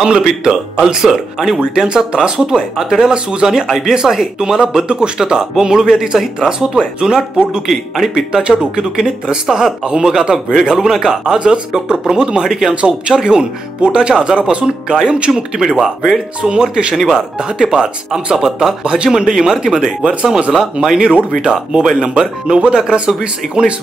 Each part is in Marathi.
आम्लपित्त अल्सर आणि उलट्यांचा त्रास होतोय. आतड्याला सूज आणि आयबीएस आहे. तुम्हाला बद्धकोष्ठता व मूळव्याधीचाही त्रास होतोय. जुनाट पोटदुखी आणि पित्ताच्या डोकेदुखीने त्रस्त आहात. अहो मग आता वेळ घालवू नका. आजच डॉक्टर प्रमोद महाडिक यांचा उपचार घेऊन पोटाच्या आजारापासून कायमची मुक्ती मिळवा. वेळ सोमवार ते शनिवार दहा ते पाच. आमचा पत्ता भाजी मंडई इमारतीमध्ये वरचा मजला मायनी रोड विटा. मोबाईल नंबर नव्वद अकरा सव्वीस एकोणीस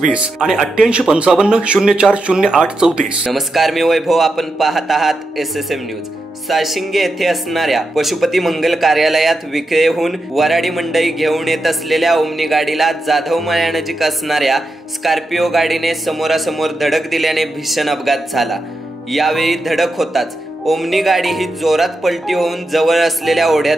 वीस आणि अठ्ठ्याऐंशी पंचावन्न शून्य चार शून्य आठ चौतीस. नमस्कार मी वैभव. आपण पाहत आहात S S M news Sashinge येथे असणाऱ्या पशुपती मंगल कार्यालयात विक्रेहून वराडी मंडई घेऊन येत असलेल्या ओमनी गाडीला जाधव मळ्यानजीक असणाऱ्या स्कॉर्पिओ गाडीने समोरासमोर धडक दिल्याने भीषण अपघात झाला. यावेळी धडक होताच ओमनी गाडी ही जोरात पलटी होऊन जवळ असलेल्या ओढ्यात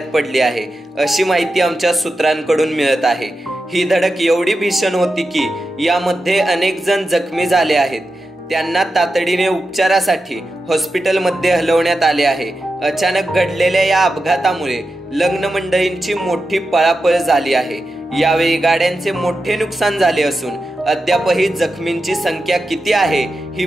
पडली आहे अशी माहिती आमच्या सूत्रांकडून मिळत आहे. ही धडक एवढी भीषण होती की यामध्ये अनेक जण जखमी झाले आहेत. त्यांना तातडीने उपचारासाठी हॉस्पिटलमध्ये हलवण्यात आले आहे. अचानक घडलेल्या या अपघातामुळे लग्न मंडळींची मोठी पळापळ झाली आहे. यावेळी गाड्यांचे मोठे नुकसान झाले असून अद्यापही जखमींची संख्या किती आहे ही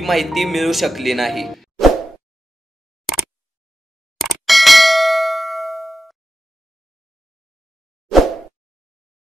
माहिती मिळू शकली नाही.